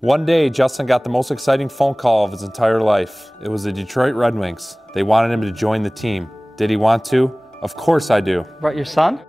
One day, Justin got the most exciting phone call of his entire life. It was the Detroit Red Wings. They wanted him to join the team. Did he want to? Of course I do. Brought your son?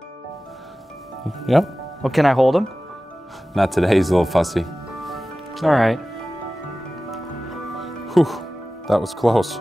Yep. Well, can I hold him? Not today, he's a little fussy. All right. Whew, that was close.